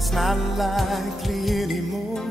that's not likely anymore.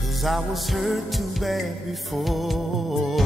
Cause I was hurt too bad before.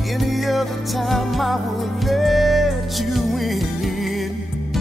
And any other time I would let you in.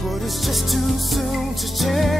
But it's just too soon to change.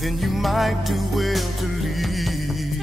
then you might do well to leave.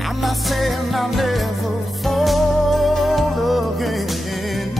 I'm not saying I'll never fall again,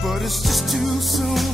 but it's just too soon.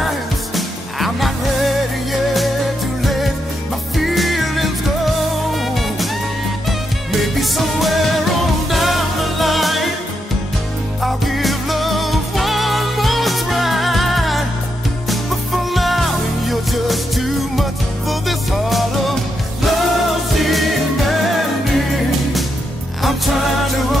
trying to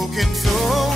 broken soul.